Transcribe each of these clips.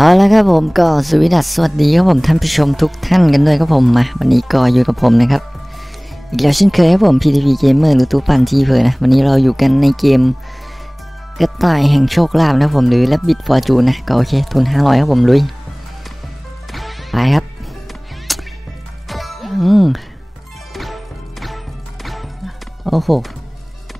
เอาละครับผมก็สวีดัสสวัสดีครับผมท่านผู้ชมทุกท่านกันด้วยครับผมมาวันนี้ก็อยู่กับผมนะครับ อีกแล้วเช่นเคยครับผม PTP Gamer หรือตู้ปั่นที่เพอนะ วันนี้เราอยู่กันในเกมกระต่ายแห่งโชคลาภนะผมหรือ Rabbit Fortune นะก็โอเคทุน500ครับผมลุยไปครับอืมโอ้โห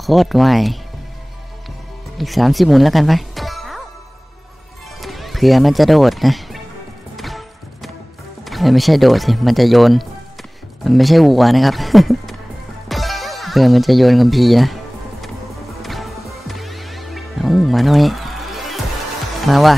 โคตรไวอีก 30หมุนแล้วกันไป ผื่อมันจะโดดนะเอ้ยไม่ใช่โดดสิมันจะโยน มันไม่ใช่วัวนะครับเผื่อมันจะโยนกัมพีนะเอามาหน่อย มาว่ะ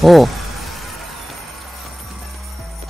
โอ้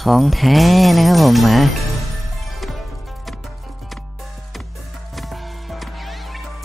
ของแท้นะครับผมมา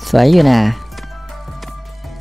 สวยอยู่นะ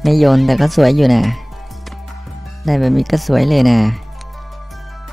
ไม่โยนแต่ก็สวยอยู่นะ ได้แบบนี้ก็สวยเลยนะ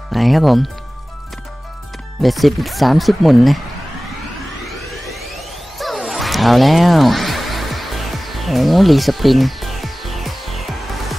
ไปครับผม เบ็ดสิบอีกสามสิบหมุนนะ เอาแล้ว โอ้รีสปริง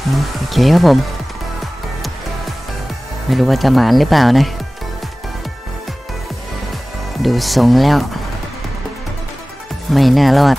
อืมโอเคครับผม ไม่รู้ว่าจะหมานหรือเปล่านะ ดูทรงแล้ว ไม่น่ารอด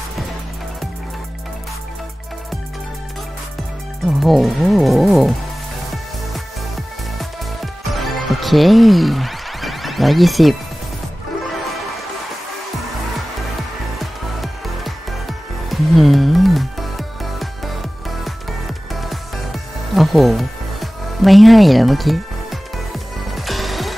โอ้โห เคร้อยยี่สิบโอ้โห ไม่ให้เหรอเมื่อกี้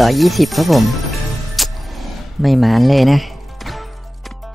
ร้อยยี่สิบครับผม ไม่หมานเลยนะ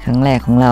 ครั้งแรกของเรา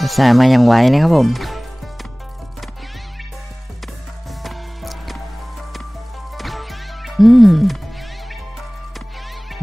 อุตส่าห์มาอย่างไวนะครับผม อืม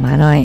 มาหน่อย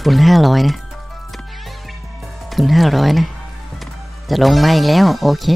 ทุนห้าร้อยนะ ทุนห้าร้อยนะ จะลงมาอีกแล้ว โอเค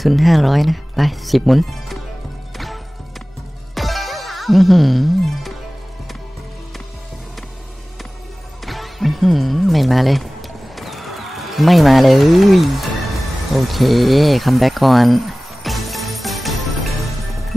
ทุนห้าร้อยนะ ไปสิบหมุน อือหืออือหือไม่มาเลย ไม่มาเลย โอเค comeback ก่อน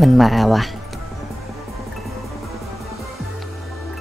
มันมาว่ะ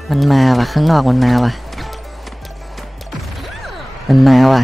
มันมาว่ะข้างนอกมันมาว่ะมันมาว่ะ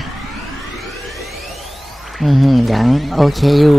อือหือยังโอเคอยู่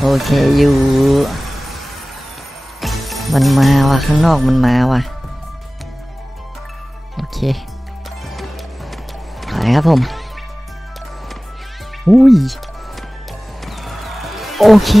โอเคอยู่ มันมาว่ะข้างนอกมันมาว่ะโอเคไปครับผมอุ้ยโอเค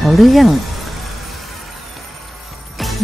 เอาเรื่อง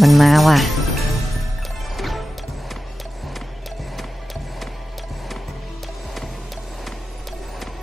มันมาว่ะ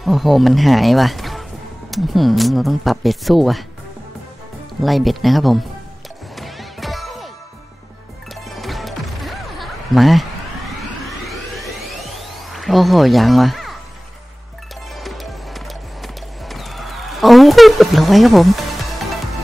โอ้โห มันหายว่ะ เราต้องปรับเบ็ดสู้ว่ะ ไล่เบ็ดนะครับผม มา โอ้โห ยังว่ะโอ้ยเรียบร้อยครับผม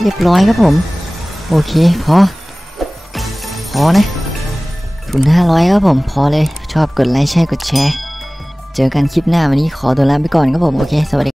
เรียบร้อยครับผม โอเคพอ พอนะทุนห้าร้อยครับผม พอเลย ชอบกดไลค์ใช่กดแชร์ เจอกันคลิปหน้าวันนี้ขอตัวลาไปก่อนครับผม โอเค สวัสดี